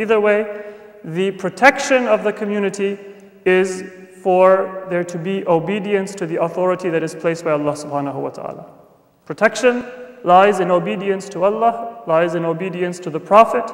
Either way, the protection of the community is for there to be obedience to the authority that is placed by Allah subhanahu wa ta'ala. Protection lies in obedience to Allah, lies in obedience to the Prophet,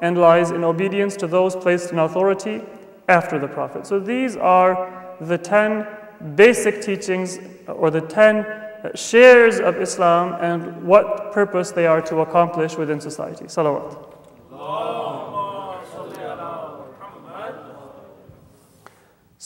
and lies in obedience to those placed in authority after the Prophet. So these are the 10 basic teachings uh, or the 10 uh, shares of Islam and what purpose they are to accomplish within society. Salawat.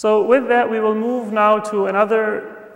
So, with that, we will move now to another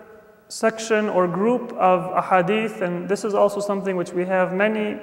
section or group of ahadith, and this is also something which we have many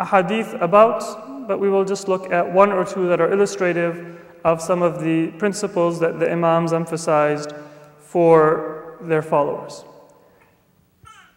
ahadith about, but we will just look at one or two that are illustrative of some of the principles that the Imams emphasized for their followers.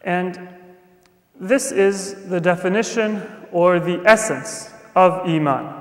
And this is the definition or the essence of Iman.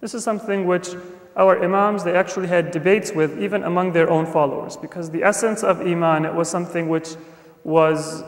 This is something which our Imams, they actually had debates with even among their own followers because the essence of Iman, it was something which was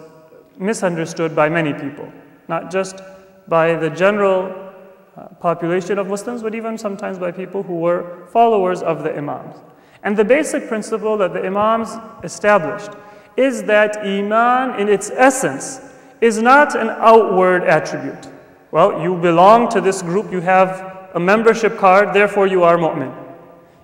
misunderstood by many people, not just by the general uh, population of Muslims, but even sometimes by people who were followers of the Imams. And the basic principle that the Imams established is that Iman in its essence is not an outward attribute. Well, you belong to this group, you have a membership card, therefore you are mu'min.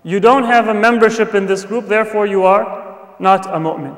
You don't have a membership in this group, therefore you are not a mu'min.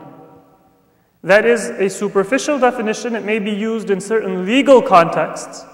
That is a superficial definition. It may be used in certain legal contexts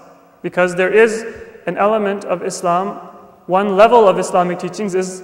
because there is an element of Islam. One level of Islamic teachings is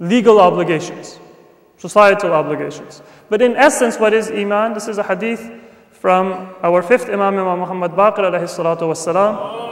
legal obligations, societal obligations. But in essence, what is Iman? This is a hadith from our fifth Imam, Imam Muhammad Baqir alayhi salatu wassalam.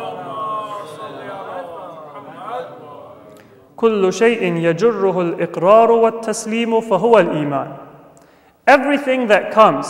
كل شيء يجره الإقرار والتسليم فهو الإيمان Everything that comes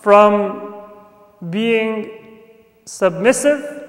from being submissive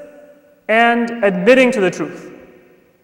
and admitting to the truth.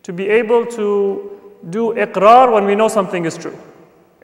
To be able to do iqrar when we know something is true.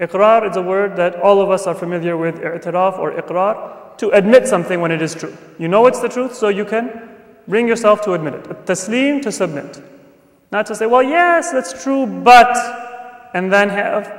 Iqrar is a word that all of us are familiar with, i'tiraf or iqrar, to admit something when it is true. You know it's the truth, so you can bring yourself to admit it. Taslim, to submit. Not to say, well, yes, that's true, but, and then have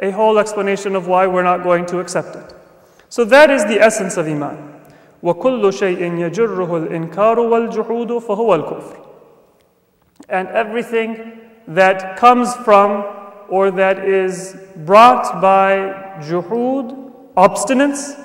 a whole explanation of why we're not going to accept it. So that is the essence of Iman. وَكُلُّ شَيْءٍ يَجُرُّهُ الْإِنكَارُ وَالْجُحُودُ فَهُوَ الْكُفْرُ And everything that comes from or that is brought by juhud, obstinance,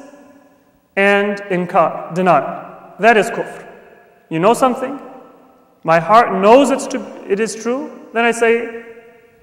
and inkar, denial. That is kufr. You know something, my heart knows it's to, it is true, then I say,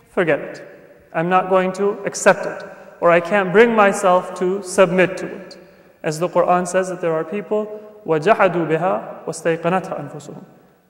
forget it. I'm not going to accept it. Or I can't bring myself to submit to it. As the Quran says that there are people, وَجَحَدُوا بِهَا وَاسْتَيْقَنَتْهَا أَنفُسُهُم.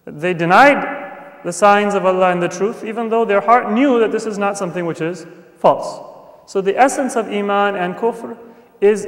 They denied the signs of Allah and the truth, even though their heart knew that this is not something which is false. So the essence of Iman and Kufr is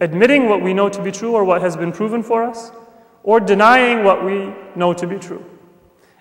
admitting what we know to be true or what has been proven for us, or denying what we know to be true.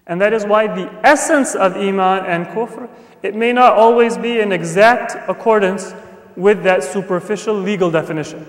And that is why the essence of Iman and Kufr, it may not always be in exact accordance with that superficial legal definition.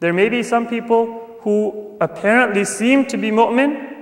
There may be some people who apparently seem to be mu'min,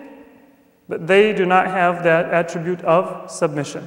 but they do not have that attribute of submission.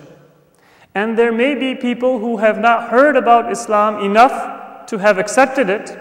And there may be people who have not heard about Islam enough to have accepted it,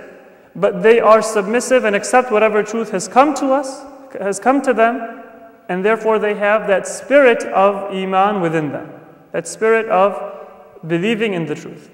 but they are submissive and accept whatever truth has come to us, has come to them, and therefore they have that spirit of Iman within them, that spirit of believing in the truth.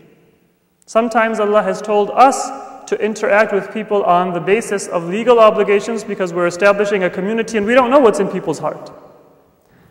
Sometimes Allah has told us to interact with people on the basis of legal obligations because we're establishing a community and we don't know what's in people's heart.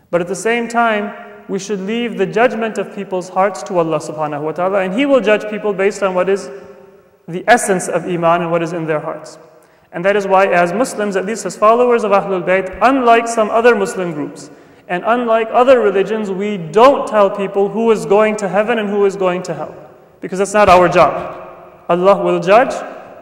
But at the same time, we should leave the judgment of people's hearts to Allah subhanahu wa ta'ala, and He will judge people based on what is the essence of Iman and what is in their hearts. And that is why, as Muslims, at least as followers of Ahlul Bayt, unlike some other Muslim groups, and unlike other religions, we don't tell people who is going to heaven and who is going to hell. Because that's not our job. Allah will judge,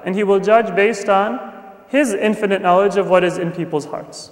and He will judge based on His infinite knowledge of what is in people's hearts.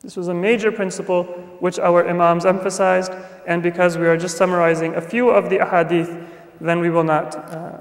This was a major principle which our Imams emphasized, and because we are just summarizing a few of the ahadith, then we will not uh,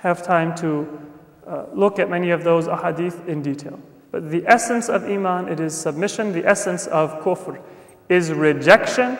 have time to uh, look at many of those ahadith in detail. But the essence of Iman, it is submission. The essence of kufr is rejection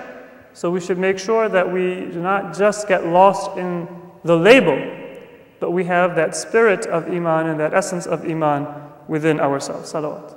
So we should make sure that we do not just get lost in the label, but we have that spirit of Iman and that essence of Iman within ourselves. Salawat.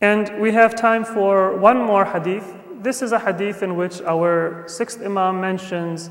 And we have time for one more hadith. This is a hadith in which our sixth Imam mentions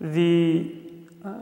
the uh,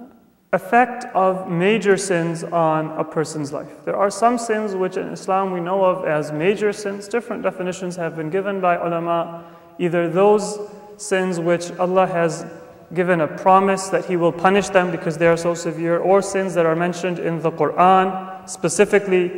effect of major sins on a person's life. There are some sins which in Islam we know of as major sins. Different definitions have been given by ulama. Either those sins which Allah has given a promise that He will punish them because they are so severe, or sins that are mentioned in the Quran specifically,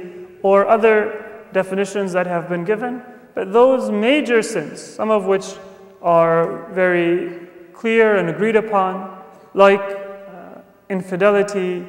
or other definitions that have been given. But those major sins, some of which are very clear and agreed upon, like uh, infidelity,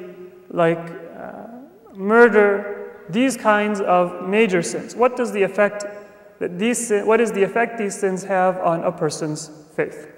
like uh, murder, these kinds of major sins. What does the effect that these what is the effect these sins have on a person's faith?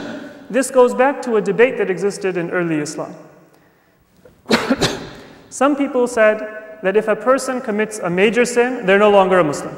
this goes back to a debate that existed in early Islam. Some people said that if a person commits a major sin, they're no longer a Muslim.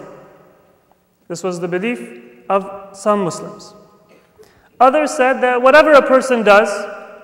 This was the belief of some Muslims. Others said that whatever a person does,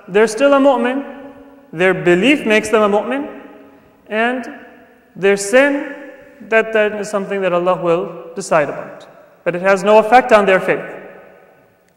they're still a mu'min, their belief makes them a mu'min, and their sin, that then is something that Allah will decide about. But it has no effect on their faith.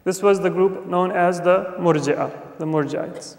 This was the group known as the Murji'ah, the Murji'ites.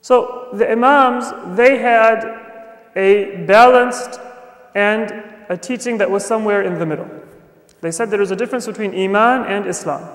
So the Imams, they had a balanced and a teaching that was somewhere in the middle. They said there is a difference between Iman and Islam.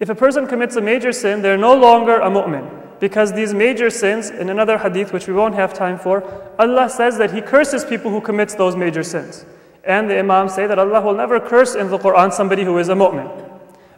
If a person commits a major sin, they're no longer a mu'min. Because these major sins, in another hadith which we won't have time for, Allah says that He curses people who commits those major sins. And the Imams say that Allah will never curse in the Quran somebody who is a mu'min.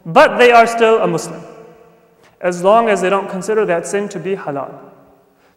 But they are still a Muslim. As long as they don't consider that sin to be halal.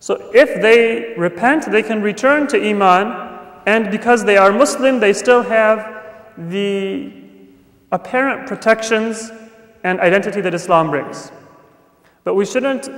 So if they repent, they can return to Iman, and because they are Muslim, they still have the apparent protections and identity that Islam brings. But we shouldn't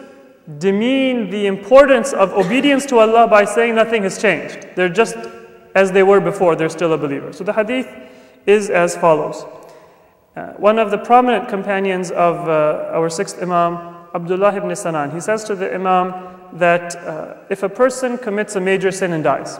demean the importance of obedience to Allah by saying nothing has changed. They're just as they were before, they're still a believer. So the hadith is as follows. Uh, one of the prominent companions of uh, our sixth Imam, Abdullah ibn Sinan, he says to the Imam, that uh, if a person commits a major sin and dies,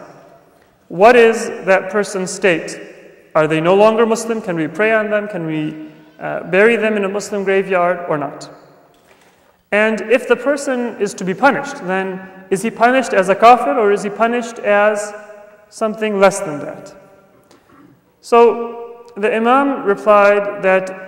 what is that person's state? Are they no longer Muslim? Can we pray on them? Can we uh, bury them in a Muslim graveyard or not? And if the person is to be punished, then is he punished as a kafir or is he punished as something less than that? So the Imam replied that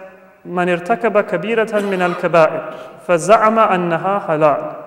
من ارتكب كبيرة من الكبائر فزعم أنها حلال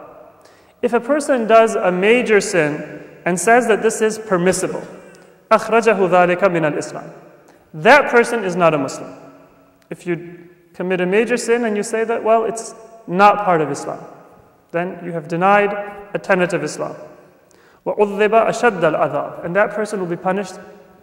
if a person does a major sin and says that this is permissible, أخرجه ذلك من الإسلام. That person is not a Muslim. If you commit a major sin and you say that, well, it's not part of Islam, then you have denied a tenet of Islam. وَعُذِّبَ أَشَدَّ الْعَذَابِ And that person will be punished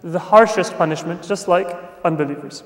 the harshest punishment, just like unbelievers.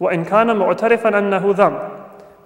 وَإِنْ كَانَ مُعْتَرِفًا أَنَّهُ ذَنْبٌ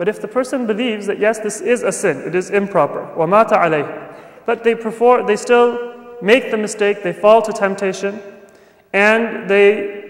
but if the person believes that yes, this is a sin, it is improper, وَمَاتَ عَلَيْهِ But they, prefer, they still make the mistake, they fall to temptation, and they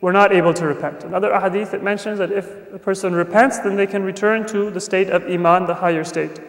were not able to repent. Another ahadith it mentions that if a person repents, then they can return to the state of iman, the higher state.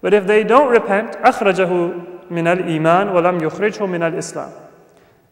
But if they don't repent, أخرجه من الإيمان ولم يخرجه من الإسلام.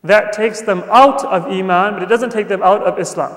That takes them out of iman, but it doesn't take them out of Islam.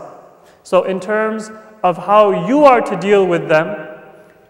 So in terms of how you are to deal with them,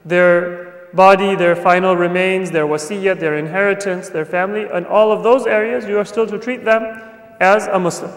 their body, their final remains, their wasiyat, their inheritance, their family, and all of those areas, you are still to treat them as a Muslim.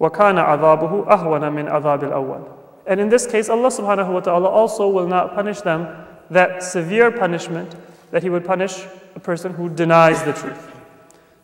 وَكَانَ عَذَابُهُ أَهْوَنَ مِنْ عَذَابِ الْأَوَّلِ And in this case, Allah subhanahu wa ta'ala also will not punish them that severe punishment that He would punish a person who denies the truth.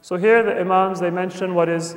So here the Imams, they mention what is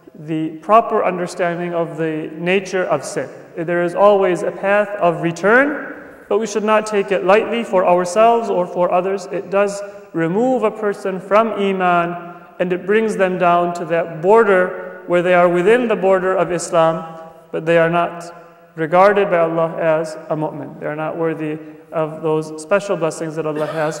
the proper understanding of the nature of sin. There is always a path of return, but we should not take it lightly for ourselves or for others. It does remove a person from Iman and it brings them down to that border where they are within the border of Islam, but they are not regarded by Allah as a mu'min. They are not worthy of those special blessings that Allah has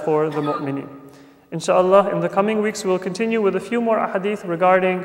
for the mu'mineen. Inshallah, in the coming weeks, we will continue with a few more ahadith regarding